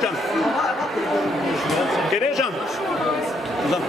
Geleceğim. Geleceğim. Ulan.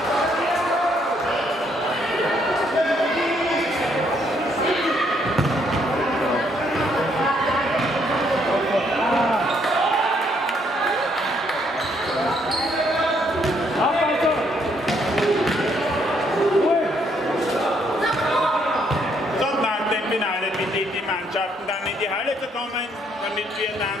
Damit wir dann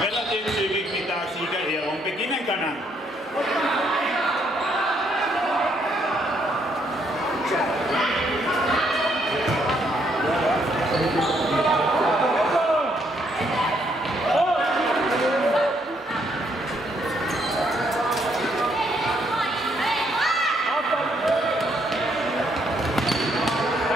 relativ zügig mit der Siegerehrung beginnen können.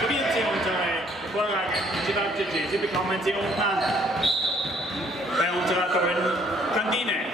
不变节目就係我嘅主打主持，即係講緊節目啦。但係我就係同緊啲呢。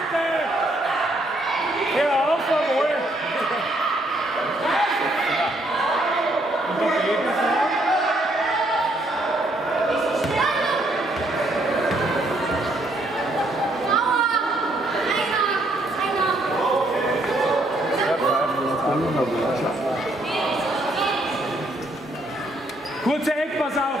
Kurze Eck, pass auf.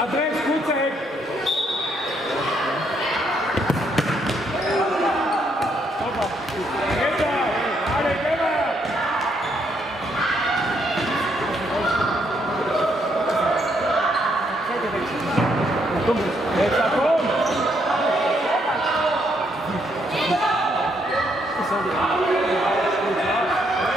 Andreas, kurze Eck.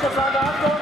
ットサードアウト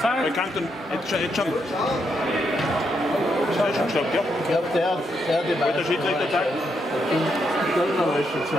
Zeit. Bekannten Edscham. Stopp, ja. Ich glaube, der, hat die Wird der Schiedsrichter Zeit? Ich glaube, er ist schon 22.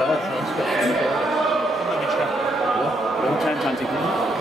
Ja, 22 Minuten.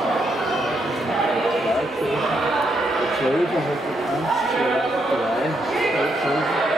12, 1, 2, 3, 4, 5.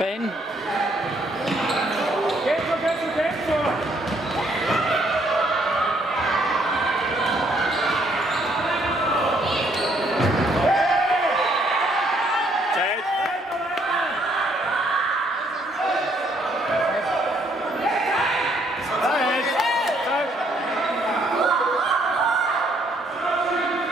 Ben?